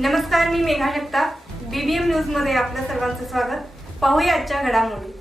नमस्कार मी मेघा जगताप. बीबीएम न्यूजमध्ये आपलं सर्वांचं स्वागत. पाहूया आजच्या घडामोडी.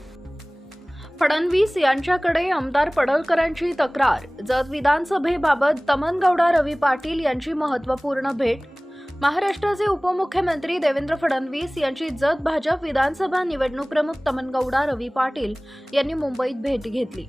फडणवीस यांच्याकडे आमदार पडळकरांची तक्रार. जत विधानसभेबाबत तमनगौडा रवी पाटील यांची महत्त्वपूर्ण भेट. महाराष्ट्राचे उपमुख्यमंत्री देवेंद्र फडणवीस यांची जत भाजप विधानसभा निवडणूक प्रमुख तमनगौडा रवी पाटील यांनी मुंबईत भेट घेतली.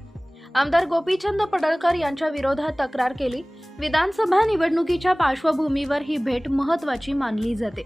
आमदार गोपीचंद पडळकर यांच्या विरोधात तक्रार केली. विधानसभा निवडणुकीच्या पार्श्वभूमीवर ही भेट महत्त्वाची मानली जाते.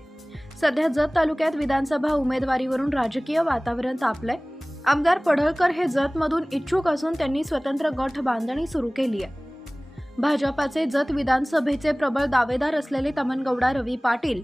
सध्या जत तालुक्यात विधानसभा उमेदवारीवरून राजकीय वातावरण तापलंय. आमदार पडळकर हे जतमधून इच्छुक असून त्यांनी स्वतंत्र गट बांधणी सुरू केली आहे. भाजपाचे जत विधानसभेचे प्रबळ दावेदार असलेले तमनगौडा रवी पाटील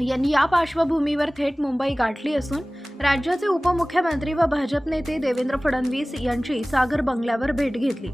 यांनी या पार्श्वभूमीवर थेट मुंबई गाठली असून राज्याचे उपमुख्यमंत्री व भाजप नेते देवेंद्र फडणवीस यांची सागर बंगल्यावर भेट घेतली.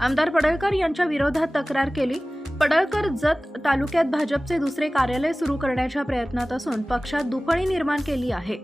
आमदार पडळकर यांच्या विरोधात तक्रार केली. पडळकर जत तालुक्यात भाजपचे दुसरे कार्यालय सुरू करण्याच्या प्रयत्नात असून पक्षात दुफळी निर्माण केली आहे.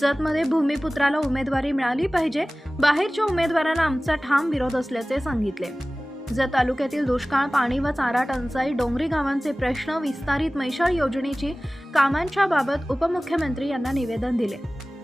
जतमध्ये भूमिपुत्राला उमेदवारी मिळाली पाहिजे. बाहेरच्या उमेदवारांना आमचा ठाम विरोध असल्याचे सांगितले. जत तालुक्यातील दुष्काळ पाणी व चारा टंचाई डोंगरी गावांचे प्रश्न विस्तारित मैशाळ योजनेची कामांच्या बाबत उपमुख्यमंत्री यांना निवेदन दिले.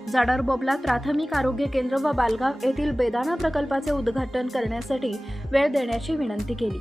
जाडर बोबला प्राथमिक आरोग्य केंद्र व बालगाव येथील बेदाना प्रकल्पाचे उद्घाटन करण्यासाठी वेळ देण्याची विनंती केली.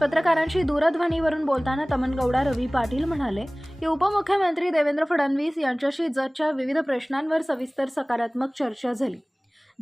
पत्रकारांशी दूरध्वनीवरून बोलताना तमनगौडा रवी पाटील म्हणाले की उपमुख्यमंत्री देवेंद्र फडणवीस यांच्याशी जतच्या विविध प्रश्नांवर सविस्तर सकारात्मक चर्चा झाली.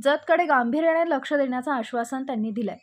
जतकडे गांभीर्याने लक्ष देण्याचं आश्वासन त्यांनी दिलंय.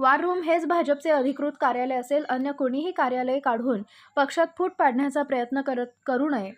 वार रूम हेच भाजपचे अधिकृत कार्यालय असेल अन्य कोणीही कार्यालय काढून पक्षात फूट पाडण्याचा प्रयत्न करत करू नये.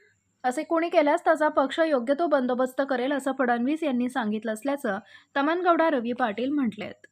असे कोणी केल्यास त्याचा पक्ष योग्य तो बंदोबस्त करेल असं फडणवीस यांनी सांगितलं असल्याचं तमनगौडा रवी पाटील म्हटलेत.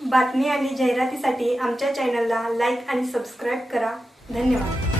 बातमी आणि जाहिरातीसाठी आमच्या चॅनलला लाईक आणि सबस्क्राईब करा. धन्यवाद.